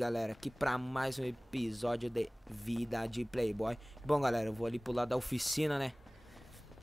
galera, aqui pra mais um episódio de Vida de Playboy. Bom, galera, eu vou ali pro lado da oficina, né?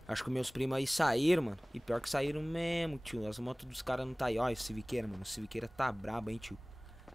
Acho que meus primos aí saíram, mano. E pior que saíram mesmo, tio. As motos dos caras não tá aí. Ó, esse Civiqueira, mano. O Civiqueira tá brabo, hein, tio.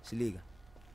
Se liga.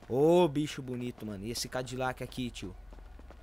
Ô, bicho bonito, mano. E esse Cadillac aqui, tio.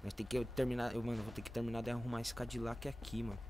Nós tem que terminar... Eu, mano, vou ter que terminar de arrumar esse Cadillac aqui, mano.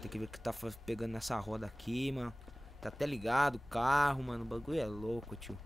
Tem que ver o que tá pegando nessa roda aqui, mano. Tá até ligado o carro, mano. O bagulho é louco, tio.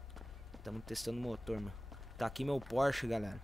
Tamo testando o motor, mano. Tá aqui meu Porsche, galera.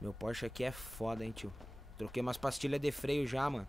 Meu Porsche aqui é foda, hein, tio. Troquei umas pastilhas de freio já, mano.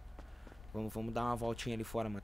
Vamos, vamos dar uma voltinha ali fora, mano.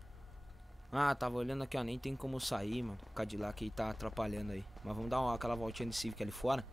Ah, tava olhando aqui, ó. Nem tem como sair, mano. O Cadillac aí tá atrapalhando aí. Mas vamos dar uma, aquela voltinha de Civic ali fora.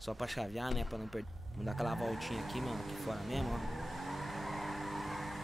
Só pra chavear, né? Pra não perder. Vamos dar aquela voltinha aqui, mano. Aqui fora mesmo, ó.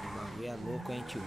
O bagulho é louco, hein, tio.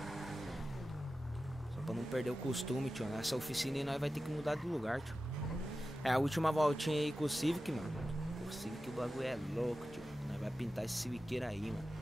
Só pra não perder o costume, tio. Nessa oficina aí nós vai ter que mudar de lugar, tio. É a última voltinha aí com o Civic, mano. O Civic o bagulho é louco, tio. Nós vai pintar esse Civiqueiro aí, mano.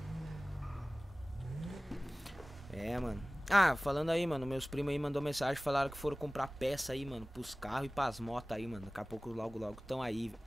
É, mano. Ah, falando aí, mano, meus primos aí mandou mensagem, falaram que foram comprar peça aí, mano, pros carros e pras motos aí, mano. Daqui a pouco, logo, logo, estão aí, velho.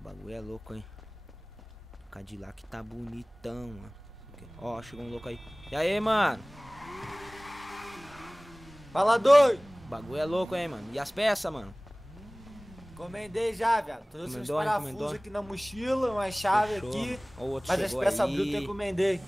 O bagulho é louco, hein. O Cadillac tá bonitão, mano. Ó, chegou um louco aí. E aí, mano? Fala doido! O bagulho é louco, hein, mano. E as peças, mano? Encomendei já, viado. Trouxe uns Encomendou, parafusos aqui na mochila, uma chave Fechou. aqui. O outro Mas peças aí. brutas eu encomendei.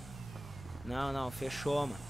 Não, não, fechou, mano.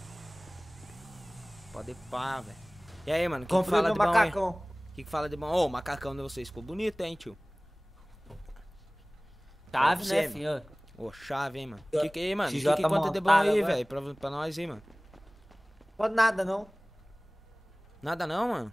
Pode pá, velho. E aí, mano, o que, que fala de bom, macacão. O que, que fala de bom? Ô, o macacão de vocês ficou bonito, hein, tio? Chave, você, né, filho? Ô, chave, hein, mano. Que que aí, mano? Que XJ que conta de bom aí, velho? Pra, pra nós aí, mano. Pode nada, não. Nada não, mano?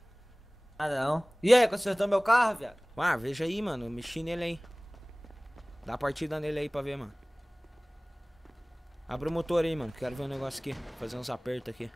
Nada, não. E aí, consertou meu carro, viado? Ah, veja aí, mano. Eu mexi nele aí. Dá partida nele aí pra ver, mano. Abre o motor aí, mano. Quero ver um negócio aqui. Fazer uns apertos aqui.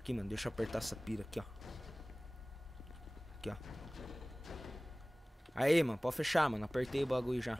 Aqui, mano. Deixa eu apertar essa pira aqui, ó. Aqui, ó. Aí, mano. Pode fechar, mano. Apertei o bagulho já.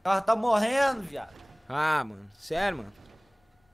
O carro tá morrendo, viado. Ah, mano. Sério, mano.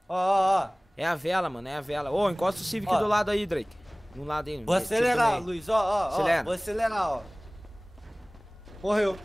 Ó, ó, ó. É a vela, mano. É a vela. Ô, encosta o Civic Ó. do lado aí, Drake. No lado aí. Vou acelerar. Luiz. Ó, ó, ó. Acelera. Vou acelerar, ó. Morreu.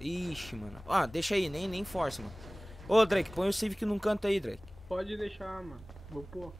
Ixi, mano. Ah, deixa aí. Nem, nem força, mano. Ô, Drake. Põe o Civic num canto aí, Drake. Pode deixar, mano. Vou pôr.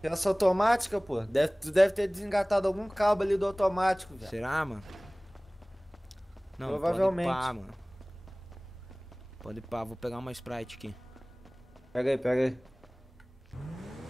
Peça automática, pô. Deve, tu deve ter desengatado algum cabo ali do automático, velho. Será, mano? Não, Provavelmente. Pode pá, mano. Pode pá, vou pegar uma Sprite aqui. Pega aí, pega aí.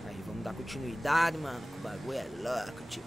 Aí, vamos dar continuidade, mano. que O bagulho é louco, tio.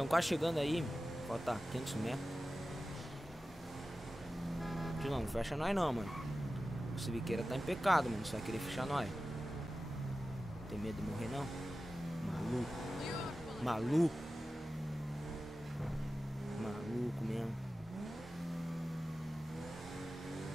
Estão quase chegando aí. Falta 500 metros. Tio, não, não fecha nós não, mano. O Civiqueira tá em pecado, mano. Vai querer fechar nós. Tem medo de morrer, não? Maluco. Maluco. Maluco mesmo.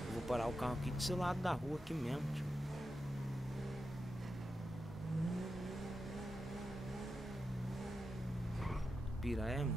Eu vou parar o carro aqui desse lado da rua aqui mesmo, tio. Piraé, mano.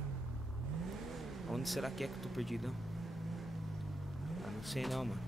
Onde será que é que eu tô perdido? Ah, não sei não, mano.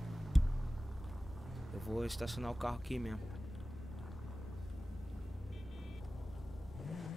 Eu vou estacionar o carro aqui mesmo.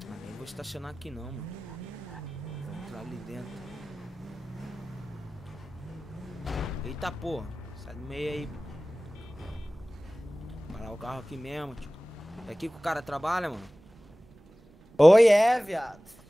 Ah, nem vou estacionar aqui não, mano. Vou entrar ali dentro. Eita porra, sai do meio aí. Parar o carro aqui mesmo, tio. É aqui que o cara trabalha, mano? Oi, é, viado.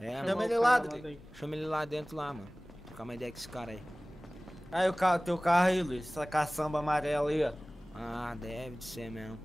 É, Chama mano. ele lá, Drake. Chama ele lá dentro lá, mano. Trocar uma ideia com esse cara aí. Aí o carro, teu carro aí, Luiz. Essa caçamba amarela aí, ó. Ah, deve de ser mesmo.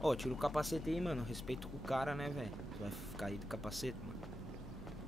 Ô, tira o capacete aí, mano. Respeito com o cara, né, velho? Você vai ficar aí do capacete, mano.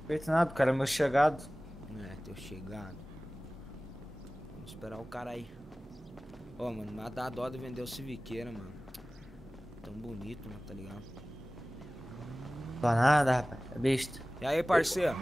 Feito nada, o cara é meu chegado. É, teu chegado. Vamos esperar o cara aí. Ô, mano, mas dá dó de vender o Civiqueira, mano. Tão bonito, mano, tá ligado? Tô nada, rapaz. É besta. E aí, parceiro?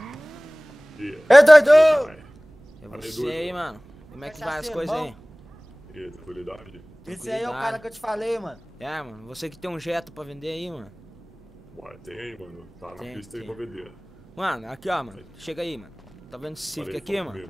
Ei, doido! É você aí, mano. Como é que Vai as ser coisas aí? E tranquilidade? Esse aí é o cara que eu te falei, mano. É, mano. Você que tem um jeto pra vender aí, mano. Ué, tem, mano. Tá na Tem, pista aí tem. pra vender. Mano, aqui, ó, mano. Chega aí, mano. Tá vendo esse Civic aqui, fala mano?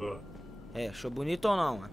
Ah, É, achou bonito ou não, mano?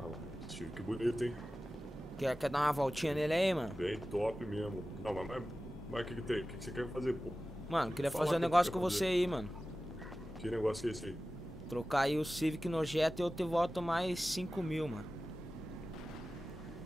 ah, que bonito, hein? Quer, quer dar uma voltinha nele aí, mano? Bem top mesmo. Não, mas, o que, que tem? O que, que você quer fazer, pô? Mano, queria fazer um que negócio quer com fazer. você aí, mano. Que negócio é esse aí? Trocar aí o Civic no Jetta e eu te volto mais 5 mil, mano.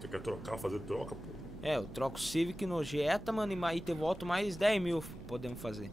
Você quer trocar, fazer troca, pô? É, eu troco o Civic no Jetta, mano, e e te volto mais 10 mil podemos fazer.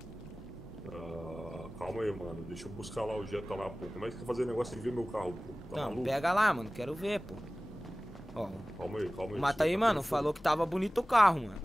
Ah, calma aí, mano. Deixa eu buscar lá o Jetta lá, pô. Como é que você quer fazer negócio sem ver meu carro, pô? Tá Então, maluco? pega lá, mano, quero ver, pô. Ó, Calma aí, calma aí. o Mata você aí, tá mano, pensando? falou que tava bonito o carro, mano.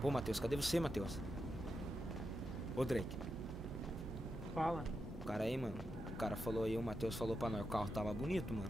Pô, Matheus, cadê você, Matheus? Ô, Drake. Fala. O cara aí, mano. O cara falou aí, o Matheus falou pra nós, o carro tava bonito, mano.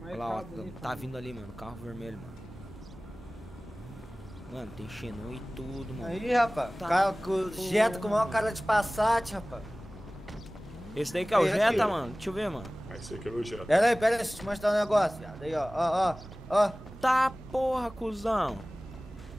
Mas Olha lá, ó, tá bonito, tá mano. vindo ali, mano, carro vermelho, mano. Mano, tem xenon e tudo, mano. Aí, rapaz. Tá. Cara, com o Jetta com a maior cara de Passat, rapaz. Esse daí que é o Jetta, mano. Deixa eu ver, mano. Esse aqui é meu Jetta. Pera aí, pera aí, deixa eu te mostrar um negócio, viado. Aí, ó, ó, ó, ó. Tá porra, cuzão.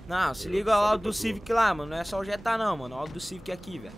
Não, se Eu liga lá do Civic lá, mano. Não é só o Jetta não, mano. Olha o do Civic aqui, velho.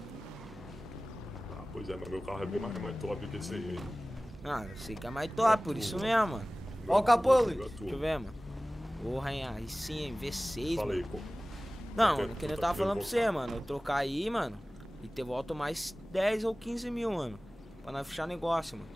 Ah, pois é, mas meu carro é bem mais, mais top que esse aí. hein? Ah, eu sei que é mais top, por isso mesmo, mano. Ó o capô, Luiz. Deixa eu ver, mano. Porra, hein, aí sim, hein, V6, Fala mano. aí, pô. Não, Tá mano, que nem eu tá tava falando pra você, mano. Eu trocar aí, mano. E ter volta mais 10 ou 15 mil, mano. Pra nós fechar negócio, mano.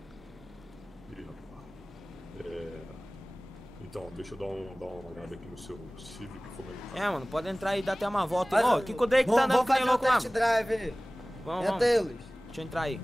É... Então, deixa eu dar, um, dar uma olhada aqui no seu Civic, como é que tá. É, mano, pode entrar aí e dar até uma volta. Ô, um- que que o Drake tá vamos- andando Vamos que nem fazer um louco lá? test drive aí. Vamos, vamos. aí, Luiz. Deixa eu entrar aí.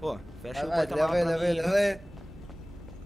Ô, fecha Vai, o porta-mala aí, pra leva aí, mim. leva aí.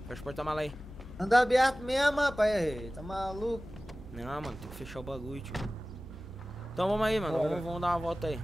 Fecha o porta-mala aí. Anda aberto mesmo, rapaz. aí, Tá maluco? Não, mano, tem que fechar o bagulho, tio. Então vamos aí, mano. Vamos, vamos dar uma volta aí.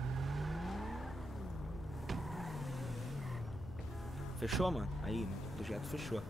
Fechou, mano? Aí, mano. O projeto fechou.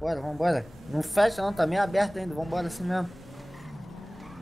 Bora, vambora. Não fecha não, tá meio aberto ainda. Vambora assim mesmo.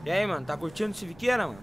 E aí, mano, tá curtindo o Civiqueira, mano?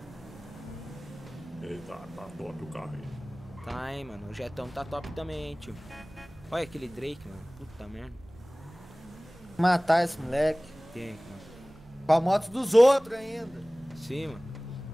Ei, tá, tá top o carro aí. Tá, hein, mano. O jetão tá top também, hein, tio. Olha aquele Drake, mano. Puta merda. Matar esse moleque. Tem, mano. Com a moto dos outros ainda. Sim, mano.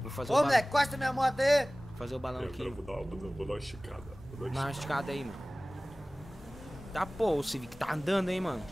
Vou fazer Ô, o balão. moleque, costa minha moto aí. Fazer o balão Eu aqui. vou dar, vou, dar, vou dar uma esticada. Vou dar Dá uma esticada aí, mano. Tá, pô, o Civic tá andando, hein, mano.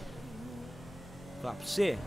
Fala pra você.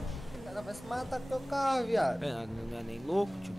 O cara vai se matar com teu carro, viado. É, não, não é nem louco, tio.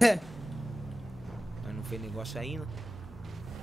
É. Mas não fez negócio ainda.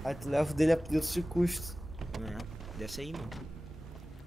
Aí tu leva o dele a preço de custo. É, desce aí, mano.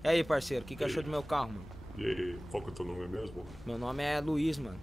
E aí, parceiro, o que, que achou do meu carro, mano? E aí, qual que é o teu nome mesmo? Meu nome é Luiz, mano.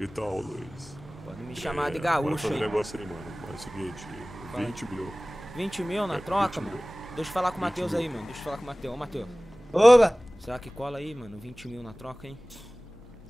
Então, Luiz. Pode me chamar de É, bora gaúcho fazer aí. negócio aí, mano. É o seguinte, Vai. 20 mil. 20 mil na É, troca, 20 mano. Deixa eu falar com o 20 Matheus aí, mano. Deixa eu falar com o Matheus. Ô, Matheus. Opa! Será que cola aí, mano? 20 mil na troca, hein?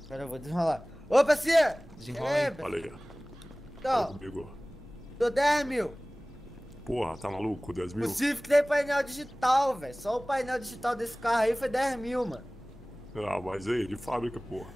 Pera, eu vou desenrolar. Ô, parceiro! Desenrola aí. Olha aí, fala Então, comigo. tô 10 mil. Porra, tá maluco? 10 mil? O Civic tem painel digital, velho. Só o painel digital desse carro aí foi 10 mil, mano. Ah, mas aí, de fábrica, porra.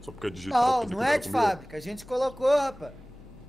Só porque é digital. Não, não é de comigo? fábrica. A gente colocou, rapaz.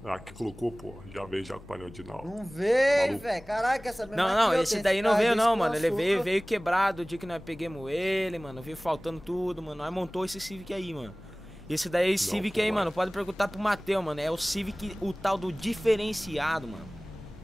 Ah, que colocou, porra. Já veio já com o painel original. Não veio, velho. Caraca, essa mesma Não, não, esse daí não veio não, mano. Ele açúcar. veio, veio quebrado o dia que nós pegamos ele, mano. Veio faltando tudo, mano. Nós montou esse Civic aí, mano. Esse daí, esse Não, Civic pô, aí, mano, pode perguntar pro Matheus, mano. É o Civic, o tal do diferenciado, mano.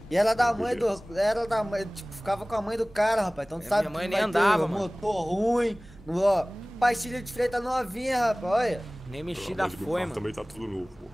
E era da mãe do. Era da mãe. Tipo, ficava com a mãe do cara, rapaz. Então tu É, sabe minha mãe que nem ter andava, um mano. motor ruim. Ó, pastilha de freio tá novinha, rapaz. Olha. Nem mexida foi, mano. Também tá tudo novo, pô.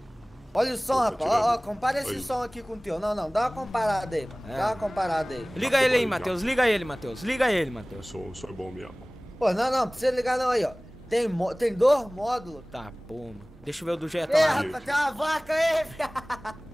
Olha o som, rapaz. Ó, ó, tirando. compara esse Aí. som aqui com o teu. Não, não, dá uma comparada aí, mano. É. Dá uma comparada aí. Liga ele aí, Matheus. Liga ele, Matheus. Liga ele, O Matheus. som, o som é bom mesmo. Pô, não, não, precisa ligar não aí, ó. Tem, mo- tem dois módulos. Tá, pô, mano. Deixa eu ver o do Jetta Ei, lá. rapaz, tem uma vaca aí.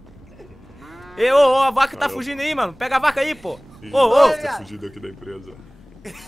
Ei, ô, ô, a vaca tá fugindo aí, mano. Pega a vaca aí, pô. Ih, Ô, ô, Oi, tá fugindo aqui da empresa.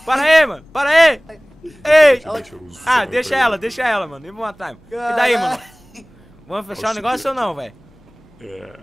para aí, mano. Para aí. Ei. Ah, deixa ela, deixa ela, mano. E vamos atrás. E daí, mano? Vamos fechar o negócio ou não, velho? É,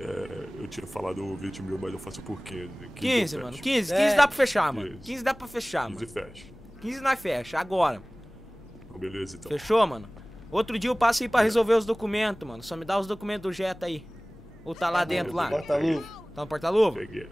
é, eu tinha falado 20 mil, mas eu faço por 15. 15, eu mano. fecho. 15, É. 15 dá pra fechar, mano. 15. 15 dá pra fechar, 15 mano. fecha. 15 nós fecha, agora. Então, beleza, então. Fechou, mano? Outro dia eu passo aí pra resolver os documentos, mano. Só me dá os documentos do Jetta aí. Ou tá lá dentro, lá? Porta-luva. Tá no porta-luva? Peguei.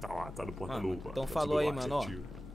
Tá lá, tá no porta-luva. Mano, então tá falou aí, lá, mano, ó.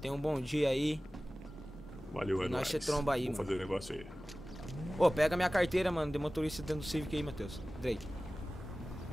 Tem um bom dia aí. Valeu, é Nós nóis. se tromba aí, Vamos mano. fazer negócio aí. Ô, pega minha carteira, mano, de motorista dentro do Civic aí, Matheus. Drake.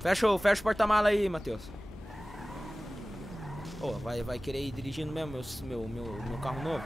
Fecha, o- fecha o porta-mala aí, Matheus. Ô, vai, vai querer ir dirigindo mesmo meu, meu, meu, meu carro novo?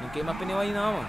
Não queima pneu aí não, mano.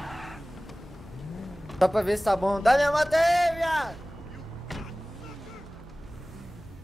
Só pra ver se tá bom. Dá minha aí, viado!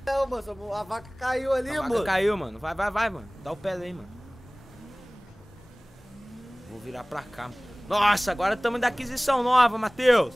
Não, moço, a vaca caiu ali, A vaca moço. caiu, mano. Vai, vai, vai, mano. Dá o pé aí, mano. Vou virar pra cá. mano. Nossa, agora estamos da aquisição nova, Matheus.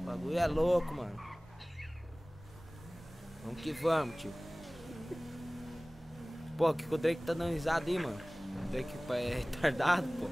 O bagulho é louco, mano. Vamos que vamos, tio. Pô, que que o Drake tá dando risada aí, mano? O Drake é retardado, pô.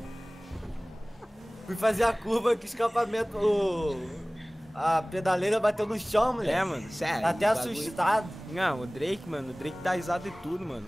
Fui fazer a curva que o escapamento, o... A pedaleira bateu no chão, moleque. É, mano, sério. Tá até assustado. Não, o Drake, mano, o Drake dá risada e tudo, mano.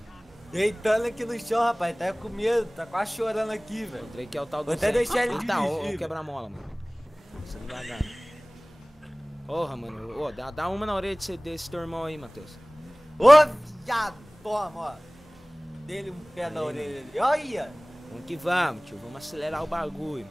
Deitando aqui no chão, rapaz. Tá com medo, tá quase chorando aqui, O velho. Drake é o tal do Vou até deixar ele Eita, ó, dirigir. o quebra-mola, mano. Você devagar. Porra, mano. Ô, dá, dá uma na orelha desse, desse teu irmão aí, Matheus. Ô, viado! Toma, ó. Dele um pé na Aí, orelha ali. Olha! Vamos que vamos, tio. Vamos acelerar o bagulho.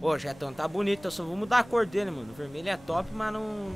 Ô, Jetão, tá bonito. Eu só vou mudar a cor dele, mano. O vermelho é top, mas não...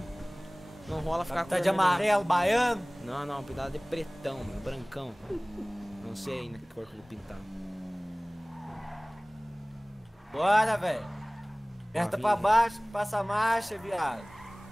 Não rola ficar com Tá de amarelo, baiano. Não, não. Pintada de pretão, mano. Brancão. Não sei ainda que cor que eu vou pintar. Bora, velho. Aperta pra baixo, passa a marcha, viado.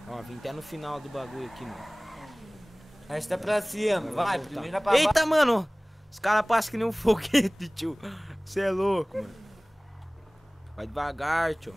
Ó, vim até no final do bagulho aqui, mano. Resta pra cima. Vai, primeira pra baixo. Eita, mano! Os caras passam que nem um foguete, tio. Você é louco, mano. Vai devagar, tio.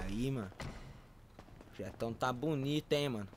Aí, mano. O jetão tá bonito, hein, mano.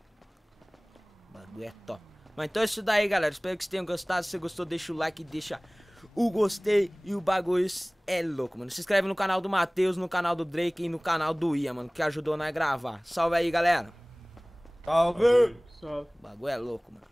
O bagulho é top. Mas então é isso daí, galera. Espero que vocês tenham gostado. Se você gostou, deixa o like, deixa o gostei. E o bagulho é louco, mano. Se inscreve no canal do Matheus, no canal do Drake e no canal do Ia, mano. Que ajudou nós a gravar. Salve aí, galera. Salve! Só O bagulho é louco, mano.